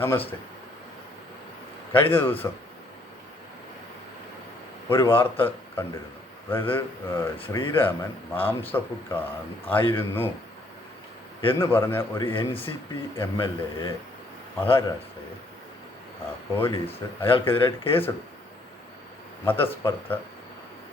നമസ്തേ. കഴിഞ്ഞ ദിവസം ഒരു വാർത്ത കണ്ടിരുന്നു. അതായത് ശ്രീരാമൻ മാംസഭുക്ക് ആയിരുന്നു എന്ന് പറഞ്ഞ ഒരു N C P M L എയെ മഹാരാഷ്ട്രയിൽ ആ, പോലീസ് അയാൾക്കെതിരായിട്ട് കേസെടുത്തു. മതസ്പർദ്ധ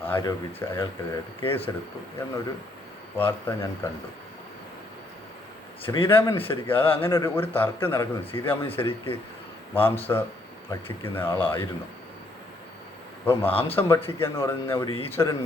ആരോപിച്ച് അയാൾക്കെതിരായിട്ട് കേസെടുത്തു എന്നൊരു വാർത്ത ഞാൻ കണ്ടു. ശ്രീരാമൻ ശരിക്കും അത് അങ്ങനെ ഒരു ഒരു തർക്കം നടക്കുന്നു. ശ്രീരാമൻ ശരിക്ക് മാംസ ഭക്ഷിക്കുന്ന ആളായിരുന്നു. അപ്പോൾ മാംസം ഭക്ഷിക്കുക എന്ന് പറഞ്ഞ ഒരു ഈശ്വരൻ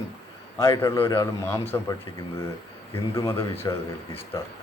ആയിട്ടുള്ള ഒരാൾ മാംസം ഭക്ഷിക്കുന്നത് ഹിന്ദുമത വിശ്വാസികൾക്ക് ഇഷ്ടമല്ല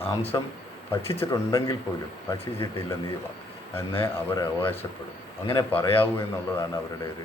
മാംസം ഭക്ഷിച്ചിട്ടുണ്ടെങ്കിൽ പോലും ഭക്ഷിച്ചിട്ടില്ലെന്ന് നീ എന്ന് അവർ അവകാശപ്പെടും. അങ്ങനെ പറയാവൂ എന്നുള്ളതാണ് അവരുടെ ഒരു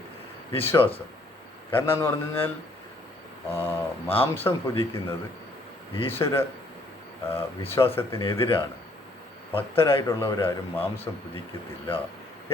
വിശ്വാസം. കാരണം എന്ന് പറഞ്ഞു കഴിഞ്ഞാൽ മാംസം ഭുജിക്കുന്നത് ഈശ്വര വിശ്വാസത്തിനെതിരാണ്. ഭക്തരായിട്ടുള്ളവരാരും മാംസം ഭുജിക്കത്തില്ല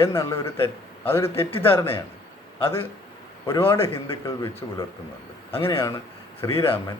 എന്നുള്ള ഒരു തെ അതൊരു തെറ്റിദ്ധാരണയാണ്. അത് ഒരുപാട് ഹിന്ദുക്കൾ വെച്ച് പുലർത്തുന്നുണ്ട്. അങ്ങനെയാണ് ശ്രീരാമൻ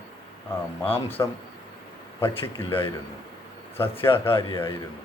മാംസം ഭക്ഷിക്കില്ലായിരുന്നു സസ്യാഹാരിയായിരുന്നു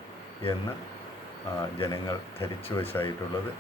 എന്ന് ജനങ്ങൾ ധരിച്ചു വശമായിട്ടുള്ളത്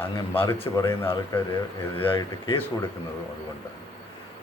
അങ്ങനെ മറിച്ച് പറയുന്ന ആൾക്കാരെ എതിരായിട്ട് കേസ് കൊടുക്കുന്നതും അതുകൊണ്ടാണ്.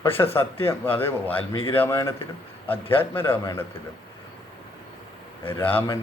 പക്ഷെ സത്യം അത് വാൽമീകി രാമായണത്തിലും അധ്യാത്മ രാമായണത്തിലും രാമൻ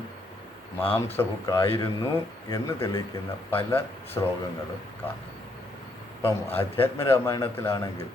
മാംസഭുക്കായിരുന്നു എന്ന് തെളിയിക്കുന്ന പല ശ്ലോകങ്ങളും കാണാം. ഇപ്പം ആധ്യാത്മരാമായണത്തിലാണെങ്കിൽ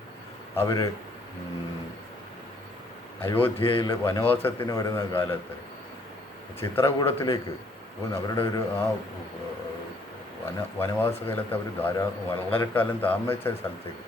അവർ അയോധ്യയിൽ വനവാസത്തിന് വരുന്ന കാലത്ത് ചിത്രകൂടത്തിലേക്ക് അവരുടെ ഒരു ആ വന വനവാസ കാലത്ത് അവർ ധാരാളം വളരെ കാലം താമസിച്ച സ്ഥലത്തേക്ക്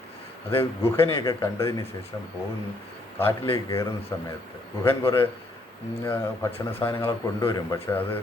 അത് ഗുഹനെയൊക്കെ കണ്ടതിന് ശേഷം പോകുന്ന കാട്ടിലേക്ക് കയറുന്ന സമയത്ത് ഗുഹൻ കുറേ ഭക്ഷണ സാധനങ്ങളൊക്കെ കൊണ്ടുവരും. പക്ഷേ അത്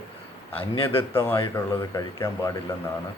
അന്യദത്തമായിട്ടുള്ളത് കഴിക്കാൻ പാടില്ലെന്നാണ്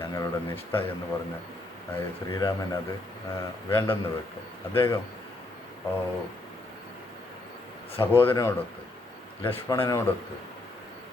ഞങ്ങളുടെ നിഷ്ഠ എന്ന് പറഞ്ഞ് ശ്രീരാമൻ അത് വേണ്ടെന്ന് വെക്കും അദ്ദേഹം സഹോദരനോടൊത്ത് ലക്ഷ്മണനോടൊത്ത്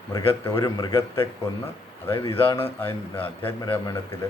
മൃഗത്തെ ഒരു മൃഗത്തെ കൊന്ന് അതായത് ഇതാണ് അതിന്റെ അധ്യാത്മരാമായണത്തിലെ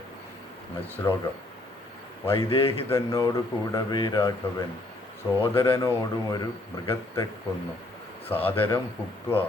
ശ്ലോകം. വൈദേഹി തന്നോട് കൂടവേ രാഘവൻ സോദരനോടും ഒരു മൃഗത്തെ കൊന്നു. സാദരം പുക്വ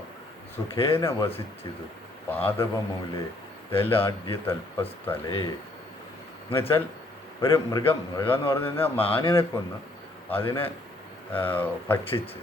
സുഖേന വസിച്ചിതു. പാദവമൂലെ തെലാഡ്യ തൽപ്പസ്ഥലേ എന്നുവെച്ചാൽ ഒരു മൃഗം മൃഗം എന്ന് പറഞ്ഞു കഴിഞ്ഞാൽ മാനിനെ കൊന്ന് അതിനെ ഭക്ഷിച്ച്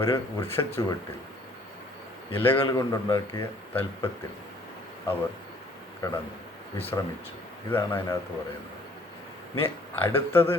ഒരു വൃക്ഷച്ചുവട്ടിൽ ഇലകൾ കൊണ്ടുണ്ടാക്കിയ തൽപ്പത്തിൽ അവർ കിടന്നു വിശ്രമിച്ചു. ഇതാണ് അതിനകത്ത് പറയുന്നത്. ഇനി അടുത്തത്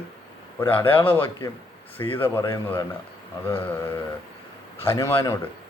ഒരു അടയാളവാക്യം സീത പറയുന്നതാണ്. അത് ഹനുമാനോട്.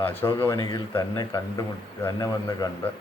അശോകവനികിൽ തന്നെ കണ്ടുമുട്ടി തന്നെ വന്ന് കണ്ട്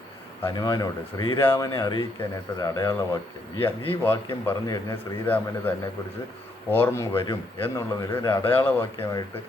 ഹനുമാനോട് ശ്രീരാമനെ അറിയിക്കാനായിട്ട് ഒരു അടയാളവാക്യം. ഈ ഈ വാക്യം പറഞ്ഞു കഴിഞ്ഞാൽ ശ്രീരാമന് തന്നെക്കുറിച്ച് ഓർമ്മ വരും എന്നുള്ള നിലയിൽ ഒരു അടയാളവാക്യമായിട്ട്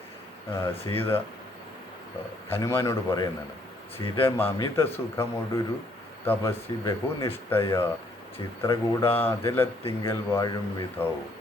സീത ഹനുമാനോട് പറയുന്നതാണ്. ചിരമമിത സുഖമൊടൊരു തപസ്സി ബഹുനിഷ്ഠയ. ചിത്രകൂടാതിലത്തിങ്കൽ വാഴും വിധവും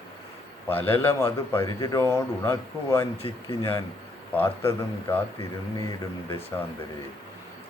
പലലം അത് പരിചരോട് ഉണക്കുവാഞ്ചിക്ക് ഞാൻ പാർത്തതും കാത്തിരുന്നീടും ദശാന്തരേ.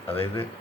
അതായത്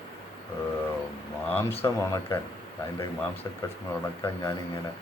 മാംസം ഉണക്കാൻ അതിന്റെ മാംസക്കഷ്ണം ഉണക്കാൻ ഞാനിങ്ങനെ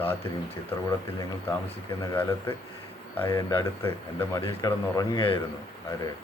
കാത്തിരിക്കും. ചിത്രകൂടത്തിൽ ഞങ്ങൾ താമസിക്കുന്ന കാലത്ത് എന്റെ അടുത്ത് എന്റെ മടിയിൽ കിടന്നുറങ്ങുകയായിരുന്നു ആര്?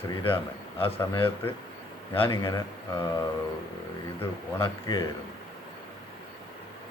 ശ്രീരാമൻ. ആ സമയത്ത് ഞാനിങ്ങനെ ഇത് ഉണക്കുകയായിരുന്നു.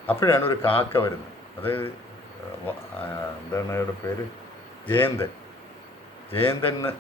അപ്പോഴാണ് ഒരു കാക്ക വരുന്നത്. അത് വ- ആ, എന്താണ് അയാളുടെ പേര്? ജയന്തൻ. ജയന്തൻ എന്ന്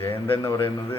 ജയന്തൻ എന്ന് പറയുന്നത്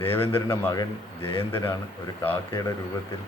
ദേവേന്ദ്രന്റെ മകൻ ജയന്തനാണ്. ഒരു കാക്കയുടെ രൂപത്തിൽ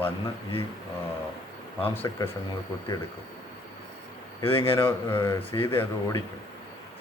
വന്ന് ഈ മാംസക്കഷങ്ങൾ കൊത്തിയെടുക്കും. ഇതിങ്ങനെ സീത അത് ഓടിക്കും.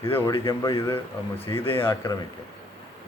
സീത ഓടിക്കുമ്പോൾ ഇത് സീതയെ ആക്രമിക്കും.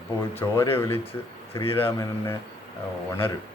അപ്പോൾ ചോര ഒലിച്ച് ശ്രീരാമനെ ഉണരും.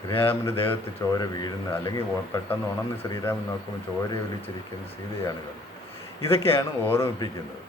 ശ്രീരാമന്റെ ദേഹത്ത് ചോര വീഴുന്ന അല്ലെങ്കിൽ പെട്ടെന്ന് ഉണർന്ന് ശ്രീരാമൻ നോക്കുമ്പോൾ ചോര ഒലിച്ചിരിക്കുന്ന സീതയാണ് കണ്ടത് ഇതൊക്കെയാണ് ഓർമ്മിപ്പിക്കുന്നത്.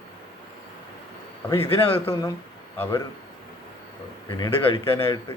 അപ്പോൾ ഇതിനകത്തൊന്നും അവർ പിന്നീട് കഴിക്കാനായിട്ട്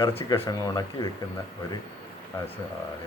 ഇറച്ചി കഷങ്ങൾ ഉണക്കി വെക്കുന്ന ഒരു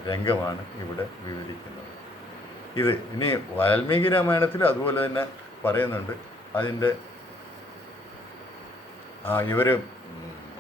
രംഗമാണ് ഇവിടെ വിവരിക്കുന്നത്. ഇത് ഇനി വാൽമീകി രാമായണത്തിൽ അതുപോലെ തന്നെ പറയുന്നുണ്ട്. അതിന്റെ ഇവർ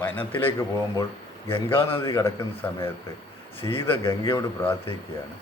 വനത്തിലേക്ക് പോകുമ്പോൾ ഗംഗാനദി കടക്കുന്ന സമയത്ത് സീത ഗംഗയോട് പ്രാർത്ഥിക്കുകയാണ്.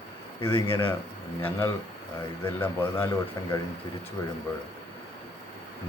ഇതിങ്ങനെ ഞങ്ങൾ ഇതെല്ലാം പതിനാല് വർഷം കഴിഞ്ഞ് തിരിച്ചു വരുമ്പോൾ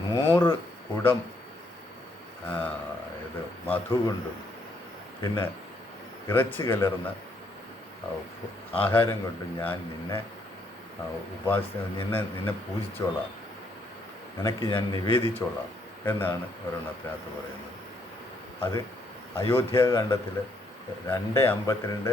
നൂറ് കുടം ഇത് മധു കൊണ്ടും പിന്നെ ഇറച്ചി കലർന്ന ആഹാരം കൊണ്ടും ഞാൻ നിന്നെ ഉപാസ നിന്നെ നിന്നെ പൂജിച്ചോളാം. നിനക്ക് ഞാൻ നിവേദിച്ചോളാം എന്നാണ് ഒരെണ്ണത്തിനകത്ത് പറയുന്നത്. അത് അയോധ്യാകാന്ഡത്തിൽ രണ്ട് അമ്പത്തിരണ്ട്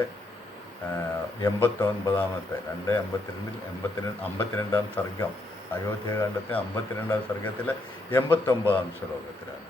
എൺപത്തൊൻപതാമത്തെ രണ്ട് അമ്പത്തിരണ്ടിൽ എൺപത്തിരണ്ട് അമ്പത്തിരണ്ടാം സർഗം അയോധ്യാകാന്ഡത്തെ അമ്പത്തിരണ്ടാം സർഗത്തിലെ എൺപത്തൊമ്പതാം ശ്ലോകത്തിലാണ്.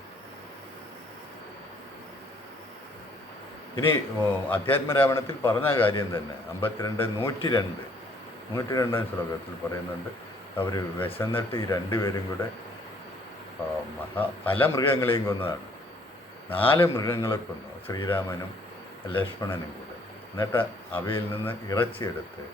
ഇനി അധ്യാത്മരാവണത്തിൽ പറഞ്ഞ കാര്യം തന്നെ. അമ്പത്തിരണ്ട് നൂറ്റി രണ്ട് നൂറ്റി രണ്ടാം ശ്ലോകത്തിൽ പറയുന്നുണ്ട്. അവർ വിശന്നിട്ട് ഈ രണ്ടുപേരും കൂടെ മഹാ പല മൃഗങ്ങളെയും കൊന്നതാണ്. നാല് മൃഗങ്ങളെ കൊന്നു ശ്രീരാമനും ലക്ഷ്മണനും കൂടെ. എന്നിട്ട് അവയിൽ നിന്ന് ഇറച്ചിയെടുത്ത്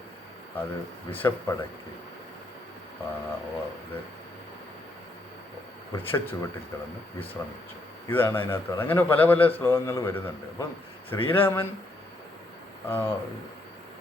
അത് വിശപ്പടക്കി വൃക്ഷച്ചുവട്ടിൽ കിടന്ന് വിശ്രമിച്ചു. ഇതാണ് അതിനകത്ത് അങ്ങനെ പല പല ശ്ലോകങ്ങൾ വരുന്നുണ്ട്. അപ്പം ശ്രീരാമൻ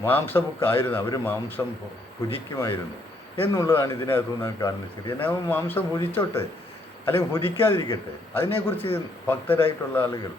മാംസഭുക്കായിരുന്നു. അവർ മാംസം ഭുജിക്കുമായിരുന്നു. എന്നുള്ളതാണ് ഇതിനകത്ത് നിന്ന് കാണുന്നത്. എന്നാൽ മാംസം ഭുജിച്ചോട്ടെ. അല്ലെങ്കിൽ ഭുജിക്കാതിരിക്കട്ടെ. അതിനെക്കുറിച്ച് ഭക്തരായിട്ടുള്ള ആളുകൾ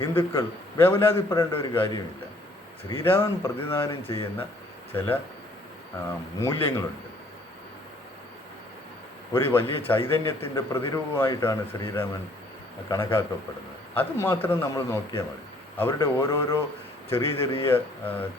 ഹിന്ദുക്കൾ വേവലാതിപ്പെടേണ്ട ഒരു കാര്യമില്ല. ശ്രീരാമൻ പ്രതിദാനം ചെയ്യുന്ന ചില മൂല്യങ്ങളുണ്ട്. ഒരു വലിയ ചൈതന്യത്തിന്റെ പ്രതിരൂപമായിട്ടാണ് ശ്രീരാമൻ കണക്കാക്കപ്പെടുന്നത്. അത് മാത്രം നമ്മൾ നോക്കിയാൽ മതി. അവരുടെ ഓരോരോ ചെറിയ ചെറിയ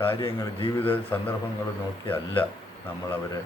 കാര്യങ്ങൾ ജീവിത സന്ദർഭങ്ങൾ നോക്കിയല്ല നമ്മൾ അവരെ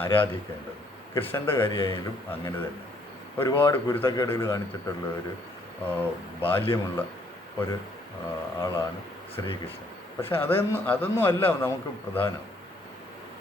ആരാധിക്കേണ്ടത്. കൃഷ്ണന്റെ കാര്യമായാലും അങ്ങനെ തന്നെ. ഒരുപാട് കുരുത്തക്കേടുകൾ കാണിച്ചിട്ടുള്ള ഒരു ബാല്യമുള്ള ഒരു ആളാണ് ശ്രീകൃഷ്ണൻ. പക്ഷെ അതൊന്നും അതൊന്നും അല്ല നമുക്ക് പ്രധാനം.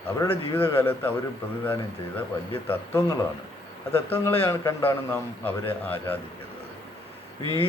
അവരുടെ ജീവിതകാലത്ത് അവർ പ്രതിദാനം ചെയ്ത വലിയ തത്വങ്ങളാണ്. ആ തത്വങ്ങളെയാണ് കണ്ടാണ് നാം അവരെ ആരാധിക്കുന്നത്. ഈ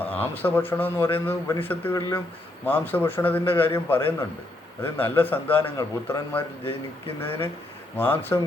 മാംസഭക്ഷണം എന്ന് പറയുന്നത് ഉപനിഷത്തുകളിലും മാംസഭക്ഷണത്തിന്റെ കാര്യം പറയുന്നുണ്ട്. അത് നല്ല സന്താനങ്ങൾ പുത്രന്മാർ ജനിക്കുന്നതിന് മാംസം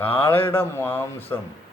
കാളയുടെ മാംസം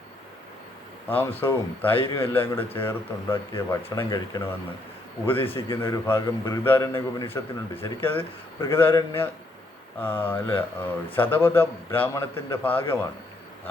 മാംസവും തൈരും എല്ലാം കൂടെ ചേർത്തുണ്ടാക്കിയ ഭക്ഷണം കഴിക്കണമെന്ന് ഉപദേശിക്കുന്ന ഒരു ഭാഗം ബൃഹദാരണ്യ ഉപനിഷത്തിനുണ്ട്. ശരിക്കും അത് ബൃഹദാരണ്യ അല്ല ശതപഥ ബ്രാഹ്മണത്തിന്റെ ഭാഗമാണ്.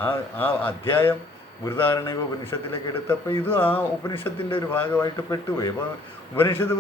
ആ ആ അധ്യായം ബൃഹദാരണ്യ ഉപനിഷത്തിലേക്ക് എടുത്തപ്പോൾ ഇത് ആ ഉപനിഷത്തിന്റെ ഒരു ഭാഗമായിട്ട് പെട്ടുപോയി. അപ്പോൾ ഉപനിഷത്ത്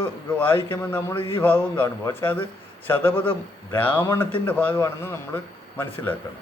വായിക്കുമ്പോൾ നമ്മൾ ഈ ഭാഗവും കാണും പക്ഷെ അത് ശതപഥ ബ്രാഹ്മണത്തിന്റെ ഭാഗമാണെന്ന് നമ്മൾ മനസ്സിലാക്കണം.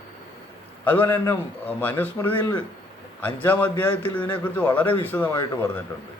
അതുപോലെ തന്നെ മനുസ്മൃതിയിൽ അഞ്ചാം അധ്യായത്തിൽ ഇതിനെക്കുറിച്ച് വളരെ വിശദമായിട്ട് പറഞ്ഞിട്ടുണ്ട്.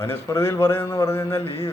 മനുസ്മൃതിയിൽ പറയുന്നത് പറഞ്ഞു കഴിഞ്ഞാൽ ഈ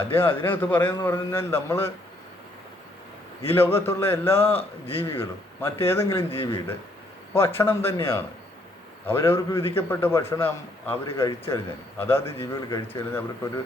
ആദ്യം അതിനകത്ത് പറയുന്നത് പറഞ്ഞു കഴിഞ്ഞാൽ നമ്മൾ ഈ ലോകത്തുള്ള എല്ലാ ജീവികളും മറ്റേതെങ്കിലും ജീവിയുടെ ഭക്ഷണം തന്നെയാണ്. അവരവർക്ക് വിധിക്കപ്പെട്ട ഭക്ഷണം അവർ കഴിച്ചു കഴിഞ്ഞാൽ അതാത് ജീവികൾ കഴിച്ചു കഴിഞ്ഞാൽ അവർക്കൊരു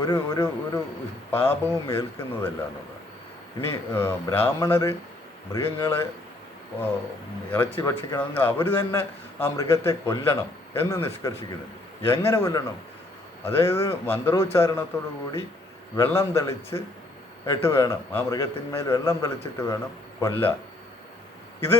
ഒരു ഒരു ഒരു പാപവും ഏൽക്കുന്നതല്ല എന്നുള്ളത്. ഇനി ബ്രാഹ്മണർ മൃഗങ്ങളെ ഇറച്ചി ഭക്ഷിക്കണമെങ്കിൽ അവർ തന്നെ ആ മൃഗത്തെ കൊല്ലണം എന്ന് നിഷ്കർഷിക്കുന്നുണ്ട്. എങ്ങനെ കൊല്ലണം? അതായത് മന്ത്രോച്ചാരണത്തോടു കൂടി വെള്ളം തെളിച്ച് ഇട്ട് വേണം. ആ മൃഗത്തിന്മേൽ വെള്ളം തെളിച്ചിട്ട് വേണം കൊല്ലാൻ. ഇത്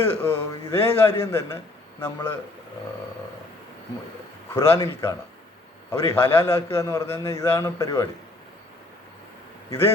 ഇതേ കാര്യം തന്നെ നമ്മൾ ഖുറാനിൽ കാണാം. അവർ ഹലാലാക്കുക എന്ന് പറഞ്ഞു കഴിഞ്ഞാൽ ഇതാണ് പരിപാടി. ഇതേ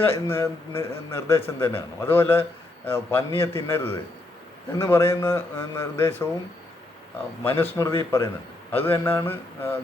നിർദ്ദേശം തന്നെയാണ്. അതുപോലെ പന്നിയെ തിന്നരുത്. എന്ന് പറയുന്ന നിർദ്ദേശവും മനുസ്മൃതി പറയുന്നുണ്ട്. അത് തന്നെയാണ്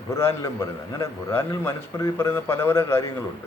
ഖുറാനിലും പറയുന്നത്. അങ്ങനെ ഖുറാനിൽ മനുസ്മൃതി പറയുന്ന പല പല കാര്യങ്ങളുണ്ട്.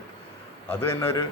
അത് തന്നെ ഒരു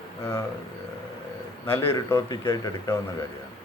നല്ലൊരു ടോപ്പിക്കായിട്ട് എടുക്കാവുന്ന കാര്യമാണ്.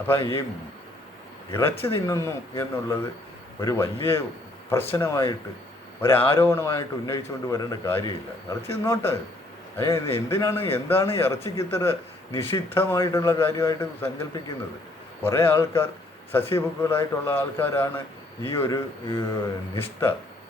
അപ്പം ഈ ഇറച്ചി തിന്നുന്നു എന്നുള്ളത് ഒരു വലിയ പ്രശ്നമായിട്ട് ഒരാരോപണമായിട്ട് ഉന്നയിച്ചുകൊണ്ട് വരേണ്ട കാര്യമില്ല. ഇറച്ചി തിന്നോട്ടെ. അതായത് എന്തിനാണ് എന്താണ് ഇറച്ചിക്ക് ഇത്ര നിഷിദ്ധമായിട്ടുള്ള കാര്യമായിട്ട് സങ്കല്പിക്കുന്നത്? കുറേ ആൾക്കാർ സസ്യഭുക്കുകളായിട്ടുള്ള ആൾക്കാരാണ് ഈ ഒരു നിഷ്ഠ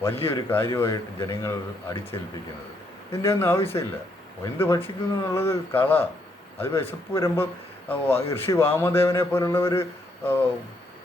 വലിയൊരു കാര്യമായിട്ട് ജനങ്ങൾ അടിച്ചേൽപ്പിക്കുന്നത്. ഇതിന്റെ ഒന്നും ആവശ്യമില്ല. എന്ത് ഭക്ഷിക്കുന്നു എന്നുള്ളത് കള. അത് വിശപ്പ് വരുമ്പം ഋഷി വാമദേവനെ പോലുള്ളവർ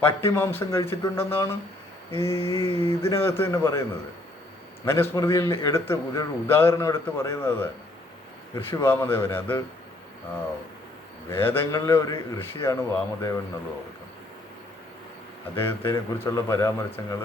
പട്ടിമാംസം കഴിച്ചിട്ടുണ്ടെന്നാണ് ഈ ഇതിനകത്ത് തന്നെ പറയുന്നത്. മനുസ്മൃതിയിൽ എടുത്ത് ഒരു ഉദാഹരണം എടുത്ത് പറയുന്നത് ഋഷി വാമദേവൻ അത് വേദങ്ങളിലെ ഒരു ഋഷിയാണ് വാമദേവൻ എന്നുള്ളത് ഓർക്കണം അദ്ദേഹത്തിനെ കുറിച്ചുള്ള പരാമർശങ്ങൾ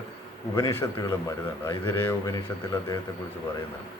ഉപനിഷത്തുകളും വരുന്നുണ്ട്. ഐതിരേയ ഉപനിഷത്തിൽ അദ്ദേഹത്തെക്കുറിച്ച് പറയുന്നുണ്ട്.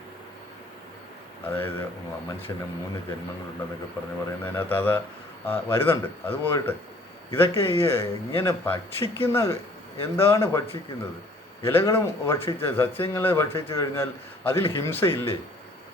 അതായത് മനുഷ്യന് മൂന്ന് ജന്മങ്ങളുണ്ടെന്നൊക്കെ പറഞ്ഞ് പറയുന്നത് അതിനകത്ത് അത് വരുന്നുണ്ട്. അത് പോയിട്ട് ഇതൊക്കെ ഈ ഇങ്ങനെ ഭക്ഷിക്കുന്ന എന്താണ് ഭക്ഷിക്കുന്നത്? ഇലകളും ഭക്ഷിച്ച് സസ്യങ്ങളെ ഭക്ഷിച്ചു കഴിഞ്ഞാൽ അതിൽ ഹിംസയില്ലേ?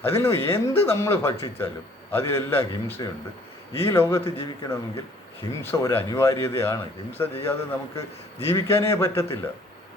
അതിൽ എന്ത് നമ്മൾ ഭക്ഷിച്ചാലും അതിലെല്ലാം ഹിംസയുണ്ട്. ഈ ലോകത്ത് ജീവിക്കണമെങ്കിൽ ഹിംസ ഒരു അനിവാര്യതയാണ്. ഹിംസ ചെയ്യാതെ നമുക്ക് ജീവിക്കാനേ പറ്റത്തില്ല.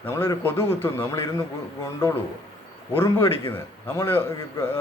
നമ്മളൊരു കൊതു കുത്തുന്നു നമ്മളിരുന്ന് കൊണ്ടോളൂ. ഉറുമ്പ് കടിക്കുന്നത് നമ്മൾ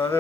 അത്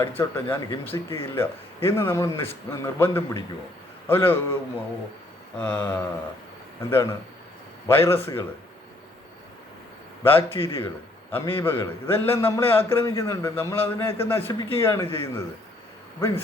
കടിച്ചോട്ടെ ഞാൻ ഹിംസിക്കുകയില്ല എന്ന് നമ്മൾ നിഷ് നിർബന്ധം പിടിക്കുമോ അതുപോലെ എന്താണ്? വൈറസുകൾ ബാക്ടീരിയകൾ അമീബകൾ ഇതെല്ലാം നമ്മളെ ആക്രമിക്കുന്നുണ്ട്. നമ്മൾ അതിനെയൊക്കെ നശിപ്പിക്കുകയാണ് ചെയ്യുന്നത്. അപ്പം ഈ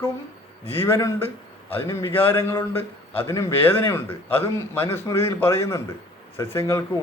സസ്യങ്ങൾക്കും ജീവനുണ്ട് അതിനും വികാരങ്ങളുണ്ട് അതിനും വേദനയുണ്ട്. അതും മനുസ്മൃതിയിൽ പറയുന്നുണ്ട്. സസ്യങ്ങൾക്ക്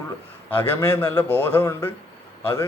അകമേ നല്ല ബോധമുണ്ട്. അത്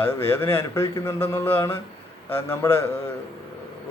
അത് വേദന അനുഭവിക്കുന്നുണ്ടെന്നുള്ളതാണ് നമ്മുടെ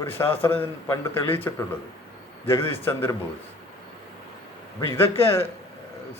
ഒരു ശാസ്ത്രജ്ഞൻ പണ്ട് തെളിയിച്ചിട്ടുള്ളത്. ജഗദീഷ് ചന്ദ്രൻ ബോസ്. അപ്പം ഇതൊക്കെ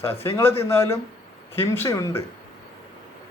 സസ്യങ്ങളെ തിന്നാലും ഹിംസയുണ്ട്.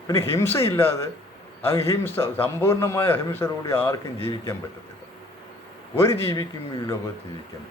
പിന്നെ ഹിംസയില്ലാതെ അഹിംസ സമ്പൂർണമായ അഹിംസയോടുകൂടി ആർക്കും ജീവിക്കാൻ പറ്റത്തില്ല. ഒരു ജീവിക്കും ഈ ലോകത്ത് ജീവിക്കണം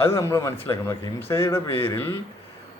അത് നമ്മൾ മനസ്സിലാക്കണം. ഹിംസയുടെ പേരിൽ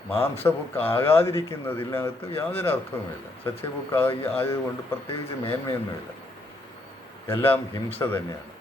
മാംസബുക്ക് ആകാതിരിക്കുന്നതിനകത്ത് യാതൊരു അർത്ഥവുമില്ല. സസ്യബുക്ക് ആയി ആയതുകൊണ്ട് പ്രത്യേകിച്ച് മേന്മയൊന്നുമില്ല. എല്ലാം ഹിംസ തന്നെയാണ്.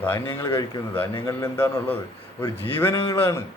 ധാന്യങ്ങൾ കഴിക്കുന്നത് ധാന്യങ്ങളിൽ എന്താണുള്ളത്? ഒരു ജീവനുകളാണ്.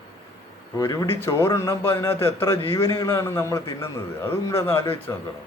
ഒരുപിടി ഒരു പിടി ചോറുണ്ണപ്പോൾ അതിനകത്ത് എത്ര ജീവനുകളാണ് നമ്മൾ തിന്നുന്നത്? അതും കൂടെ ഒന്ന് ആലോചിച്ച് നോക്കണം.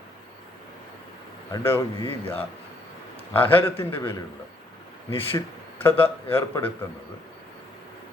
അതിന്റെ ഈ ആഹാരത്തിന്റെ വിലയുള്ള പേരിലുള്ള നിഷിദ്ധത ഏർപ്പെടുത്തുന്നത്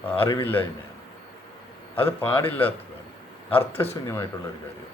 അറിവില്ലായ്മയാണ്. അത് പാടില്ലാത്തതാണ്. അർത്ഥശൂന്യമായിട്ടുള്ള ഒരു കാര്യം.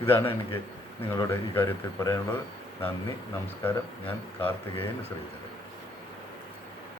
ഇതാണ് എനിക്ക് നിങ്ങളോട് ഈ കാര്യത്തിൽ പറയാനുള്ളത്. നന്ദി നമസ്കാരം. ഞാൻ കാർത്തികേയൻ ശ്രീധരൻ.